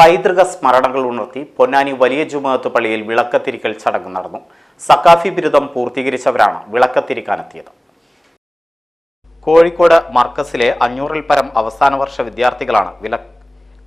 പൈതൃക സ്മരണകൾ ഉണർത്തി പൊന്നാനി വലിയ ജുമഅത്ത് പള്ളിയിൽ വിളക്കത്തിരിക്കൽ ചടങ്ങ് നടന്നു സക്കാഫി ബിരുദം പൂർത്തീകരിച്ചവരാണ് വിളക്കത്തിരിക്കാനെത്തിയത് കോഴിക്കോട് മർക്കസിലെ അഞ്ഞൂറിൽ പരം അവസാന വർഷ വിദ്യാർത്ഥികളാണ് വില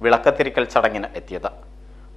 വിളക്കത്തിരിക്കൽ ചടങ്ങിന് എത്തിയത്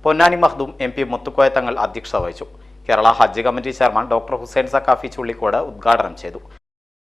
പൊന്നാനി മഹ്ദൂം എം പി മുത്തുക്കോയ തങ്ങൾ അധ്യക്ഷത വഹിച്ചു Kerala Hajj committee chairman doctor Hussain Saqafi Chullikode ഉദ്ഘാടനം ചെയ്തു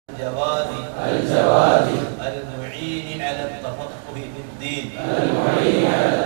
الجواد الجواد المعين على التفقه في الدين المعين على التفقه في الدين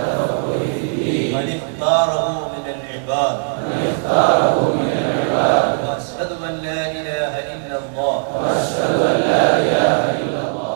من اختاره من العباد من اختاره من العباد واشهد ان لا اله الا الله واشهد ان لا اله الا الله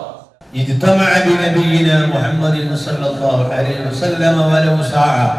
اجتمع بنبينا محمد صلى الله عليه وسلم ولو ساعه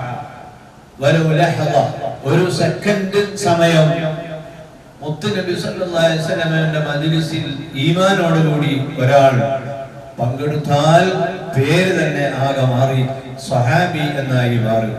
ولو لحظه ഒരു സെക്കൻഡ് സമയം മുത്തുനബി സല്ലല്ലാഹു അലൈഹി വസല്ലമയുടെ മജ്ലിസിൽ ഈമാനോടുകൂടി ഒരാൾ പങ്കെടുത്താൽ പേര് തന്നെ ആകെ മാറി സ്വഹാബി എന്നായി മാറി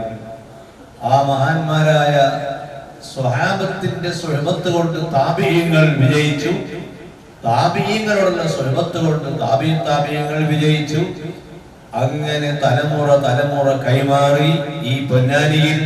ആ മഹാന്മാരായ സ്വഹാബത്തിന്റെ സ്വഹബത്ത് കൊണ്ട് താപീയങ്ങൾ വിജയിച്ചു. താപീയങ്ങളുള്ള സ്വഹബത്ത് കൊണ്ട് താപീ താപീയങ്ങൾ വിജയിച്ചു. അങ്ങനെ തലമുറ തലമുറ കൈമാറി ഈ പൊന്നാനിയിൽ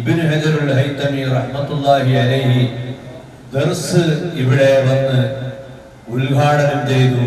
ഇബ്നു ഹജറുൽ ഹൈതമി റഹ്മത്തുല്ലാഹി അലൈഹി ദർസ് ഇവിടെ വന്ന് ഉദ്ഘാടനം ചെയ്തു.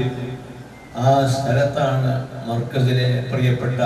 ആ സ്ഥലത്താണ് മർക്കസിലെ പ്രിയപ്പെട്ട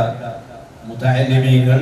മുതാലിമീങ്ങൾ.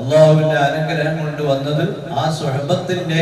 അള്ളാഹുവിന്റെ അനുഗ്രഹം കൊണ്ട് വന്നത് ആ സുഹബത്തിന്റെ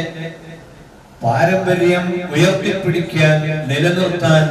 പാരമ്പര്യം ഉയർത്തിപ്പിടിക്കാൻ നിലനിർത്താൻ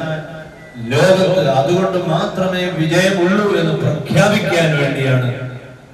ലോകത്ത് അതുകൊണ്ട് മാത്രമേ വിജയമുള്ളൂ എന്ന് പ്രഖ്യാപിക്കാൻ വേണ്ടിയാണ്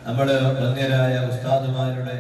നമ്മൾ വന്യരായ ഉസ്താദുമാരുടെ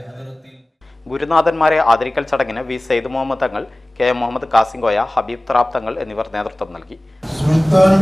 ഗുരുനാഥന്മാരെ ആദരിക്കൽ ചടങ്ങിന് വി സെയ്ദ് മുഹമ്മദ് തങ്ങൾ കെ മുഹമ്മദ് കാസിംഗോയ ഹബീബ് ത്രാബ് തങ്ങൾ എന്നിവർ നേതൃത്വം നൽകി. സുൽത്താൻ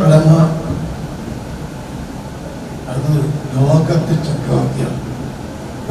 ലോകത്തെ ചക്രവർത്തിയാണ്.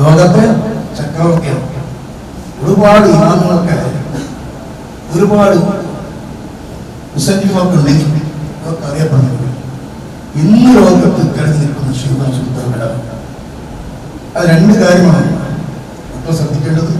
ലോകത്തെ ചക്രവർത്തിയാണ്. ഒരുപാട് ഇമാമുകൾക്ക് ഒരുപാട് മുസന്നിമൊക്കെ ഉണ്ടെങ്കിൽ അതൊക്കെ അറിയപ്പെടുന്നത് ഇന്ന് ലോകത്ത് കിടന്നു നിൽക്കുന്ന ശ്രീമാൻ സുൽത്താൻ അത് രണ്ട് കാര്യമാണ് ഇപ്പോൾ ശ്രദ്ധിക്കേണ്ടത്.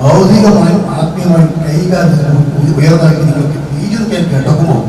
ഭൗതികമായും ആത്മീയമായും കൈകാര്യം ഉയർന്നാക്കി നിങ്ങൾക്ക് ഈജിപ്തിൽ കിടക്കുമ്പോൾ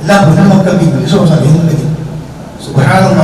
എല്ലാ കുഞ്ഞുമക്കൾക്ക് ഇംഗ്ലീഷ് ഭാഷ അറിയുന്നുണ്ടെങ്കിൽ സുഖാനന്ദ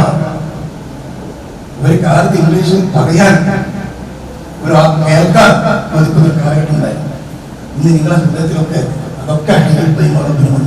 ഒരു കാലത്ത് ഇംഗ്ലീഷിൽ പറയാൻ ഒരു കേൾക്കാൻ മതിക്കുന്ന കാലഘട്ടമുണ്ടായി ഇന്ന് നിങ്ങളുടെ ഹൃദയത്തിലൊക്കെ അതൊക്കെ അടിയിൽ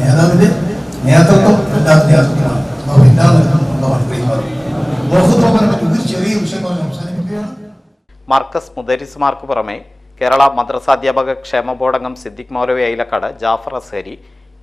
നേതാവിന്റെ നേതൃത്വം വല്ലാത്ത നേതൃത്വമാണ് എല്ലാ ഒരു ചെറിയ വിഷയം സംസാരിക്കുകയാണ് അവസാനിപ്പിക്കുകയാണ്. മർക്കസ് മുദരിസുമാർക്ക് പുറമെ കേരള മദ്രസാധ്യാപക ക്ഷേമ ബോർഡംഗം സിദ്ദിഖ് മൗലവി ഐലക്കാട് ജാഫർ അസേരി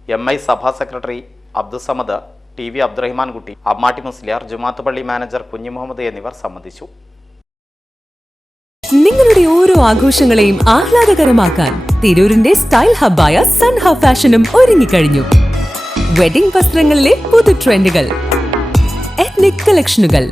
എം ഐ സഭാ secretary Abdussamad T V Abdurahiman Kutty Ammatty Musliyar ജുമാത്ത് പള്ളി മാനേജർ കുഞ്ഞു മുഹമ്മദ് എന്നിവർ സംബന്ധിച്ചു. നിങ്ങളുടെ ഓരോ ആഘോഷങ്ങളെയും ആഹ്ലാദകരമാക്കാൻ തിരൂരിന്റെ സ്റ്റൈൽ ഹബ്ബായ സൺ ഹബ് ഫാഷനും ഒരുങ്ങിക്കഴിഞ്ഞു. വെഡിംഗ് വസ്ത്രങ്ങളിലെ പുതു ട്രെൻഡുകൾ എത്നിക് കളക്ഷനുകൾ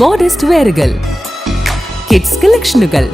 മോഡസ്റ്റ് വെയറുകൾ കിഡ്സ് കളക്ഷനുകൾ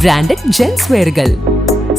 ബ്രാൻഡഡ് ജെൻസ് വെയറുകൾ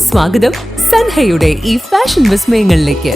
സ്വാഗതം സൻഹയുടെ ഈ ഫാഷൻ വിസ്മയങ്ങളിലേക്ക്.